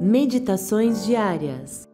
Meditações diárias.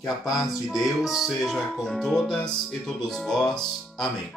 Que a paz de Deus seja com todas e todos vós. Amém.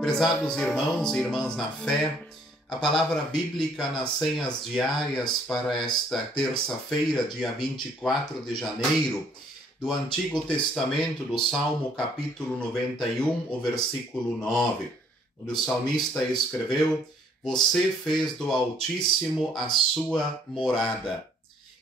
Prezados irmãos e irmãs na fé, a palavra bíblica nas senhas diárias para esta terça-feira, dia 24 de janeiro, do Antigo Testamento, do Salmo capítulo 91, o versículo 9, onde o salmista escreveu: Você fez do Altíssimo a sua morada.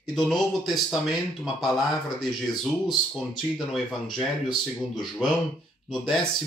E do Novo Testamento, uma palavra de Jesus contida no Evangelho segundo João, no 14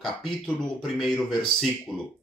capítulo, o primeiro versículo.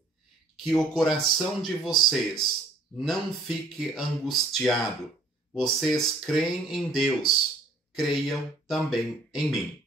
Que o coração de vocês não fique angustiado. Vocês creem em Deus creiam também em mim.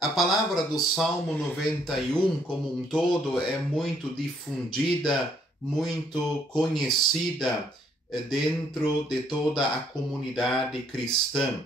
A palavra do Salmo 91 como um todo é muito difundida, muito conhecida eh, dentro de toda a comunidade cristã.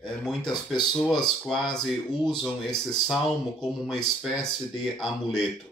Eh, muitas pessoas quase usam esse salmo como uma espécie de amuleto.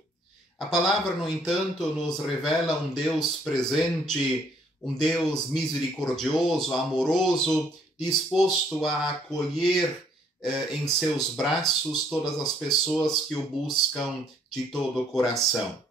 A palavra, no entanto, nos revela um Deus presente, um Deus misericordioso, amoroso, disposto a acolher eh, em seus braços todas as pessoas que o buscam de todo o coração.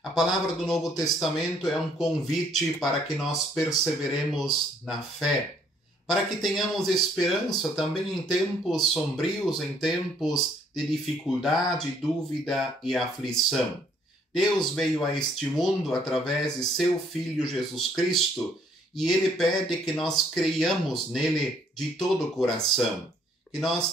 A palavra do Novo Testamento é um convite para que nós perseveremos na fé, para que tenhamos esperança também em tempos sombrios, em tempos de dificuldade, dúvida e aflição. Deus veio a este mundo através de seu Filho Jesus Cristo e ele pede que nós creiamos nele de todo o coração, que nós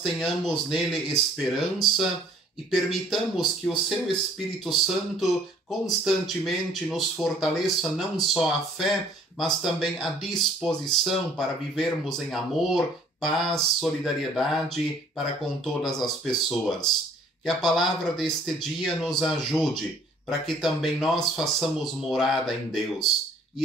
tenhamos nele esperança e permitamos que o seu Espírito Santo constantemente nos fortaleça não só a fé, mas também a disposição para vivermos em amor, paz, solidariedade para com todas as pessoas. Que a palavra deste dia nos ajude para que também nós façamos morada em Deus e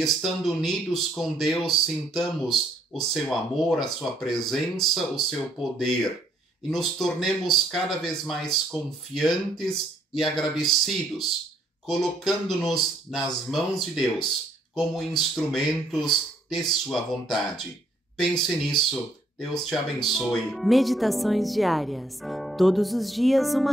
estando unidos com Deus, sintamos o seu amor, a sua presença, o seu poder e nos tornemos cada vez mais confiantes e agradecidos, colocando-nos nas mãos de Deus como instrumentos de sua vontade. Pense nisso. Deus te abençoe. Meditações diárias. Todos os dias uma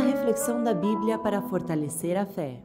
reflexão da Bíblia para fortalecer a fé.